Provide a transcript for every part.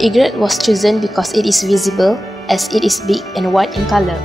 Egret was chosen because it is visible as it is big and white in color.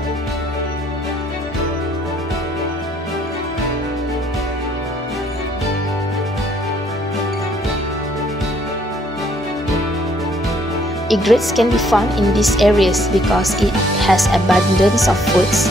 Egrets can be found in these areas because it has abundance of foods,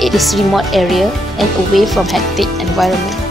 it is remote area and away from hectic environment.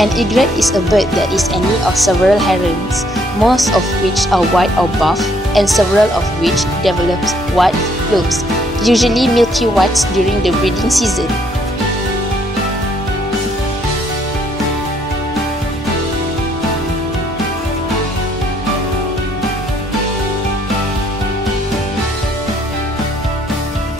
An egret is a bird that is any of several herons, most of which are white or buff, and several of which develop white plumes, usually milky whites during the breeding season.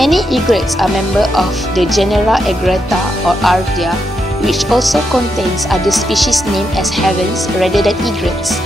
Many egrets are members of the genera Egretta or Ardea, which also contains other species named as herons rather than egrets.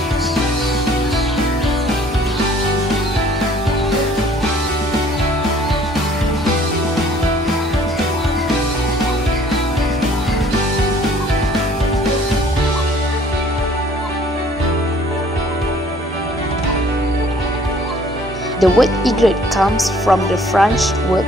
The word egret comes from the French word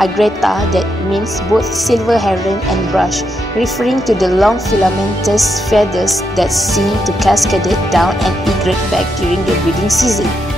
aigretta that means both silver heron and brush, referring to the long filamentous feathers that seem to cascade down an egret back during the breeding season.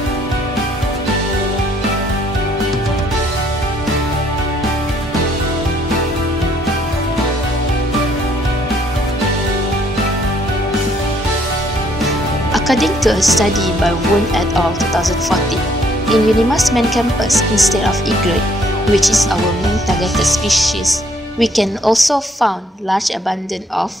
According to a study by Woon et al. 2014, in Unimas main campus instead of egret, which is our main targeted species, we can also found large abundance of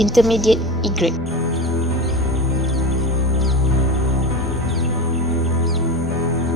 intermediate egret.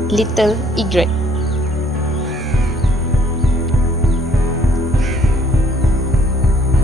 Little egret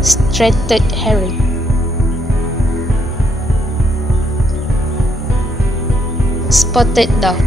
Striated heron spotted dove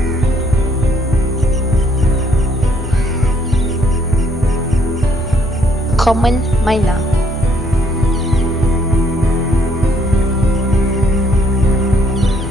common myna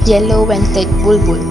yellow-vented bulbul.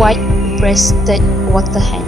White-breasted waterhen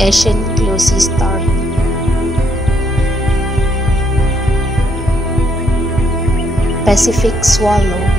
Asian glossy starry Pacific swallow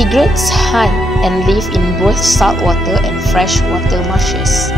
Egrets hunt and live in both saltwater and freshwater marshes.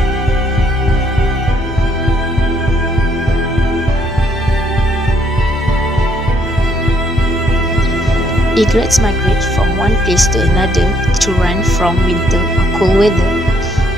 Egrets migrate from one place to another to run from winter or cold weather.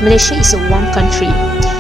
Malaysia is a warm country,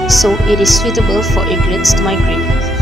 so it is suitable for egrets to migrate.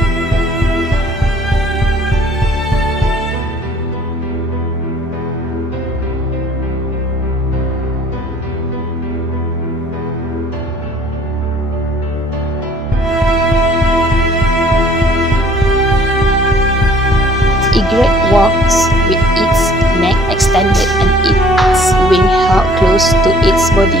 close to its body.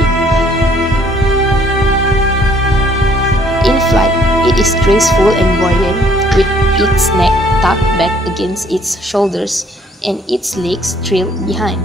In flight, it is graceful and buoyant, with its neck tucked back against its shoulders and its legs trailed behind.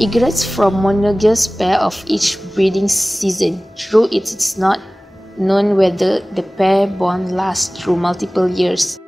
Egrets from monogamous pair of each breeding season through its snout known whether the pair bond lasts through multiple years.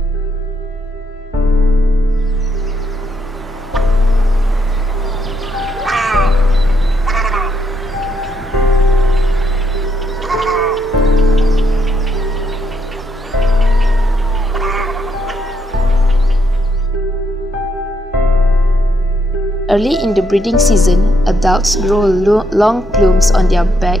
Early in the breeding season, adults grow lo long plumes on their back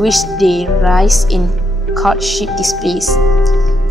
which they raise in courtship displays.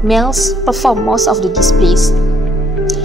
Males perform most of the displays,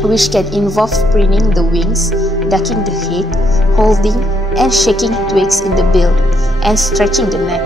which can involve preening the wings, ducking the head, holding and shaking twigs in the bill, and stretching the neck.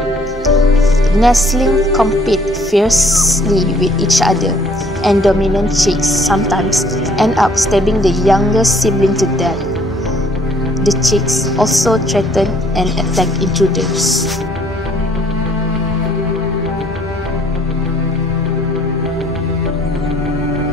Nestling compete fiercely with each other, and dominant chicks sometimes end up stabbing the younger sibling to death. The chicks also threaten and attack intruders.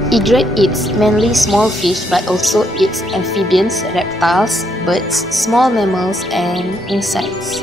Egret eats mainly small fish but also eats amphibians, reptiles, birds, small mammals, and insects.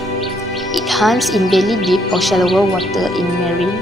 It hunts in belly deep or shallower water in marine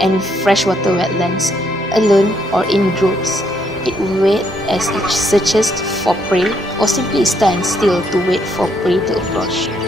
and freshwater wetlands, alone or in groups. It waits as it searches for prey or simply stand still to wait for prey to approach.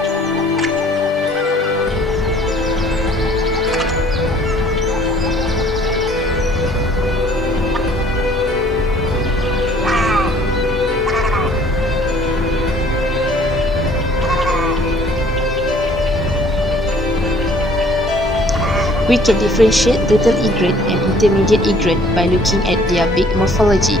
We can differentiate little egret and intermediate egret by looking at their beak morphology.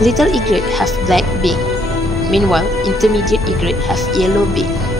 Little egret have black beak, meanwhile intermediate egret have yellow beak.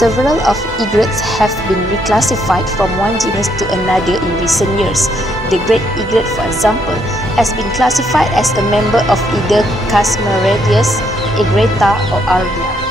Several of egrets have been reclassified from one genus to another in recent years. The great egret, for example, has been classified as a member of either Casmerarius, Egretta, or Ardia.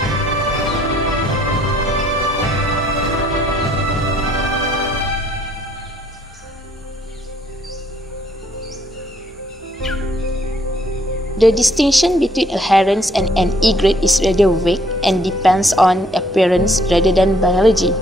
The distinction between a heron and an egret is rather vague and depends on appearance rather than biology.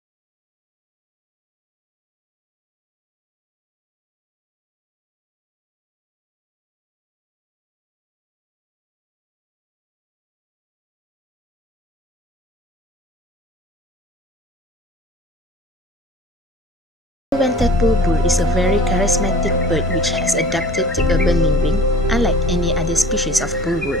Blue-vented bulbul is a very charismatic bird which has adapted to urban living, unlike any other species of bulbul.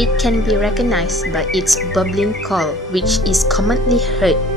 It can be recognized by its bubbling call, which is commonly heard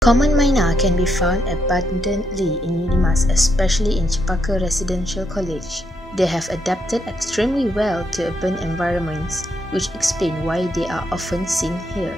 Common myna can be found abundantly in Unimas, especially in Chempaka Residential College. They have adapted extremely well to urban environments, which explain why they are often seen here.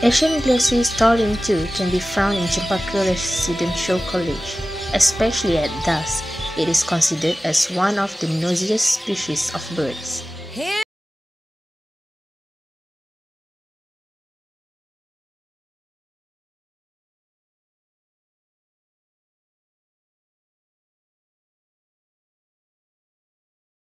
Asian glossy starling too can be found in Chempaka Residential College, especially at dusk. It is considered as one of the noisiest species of birds.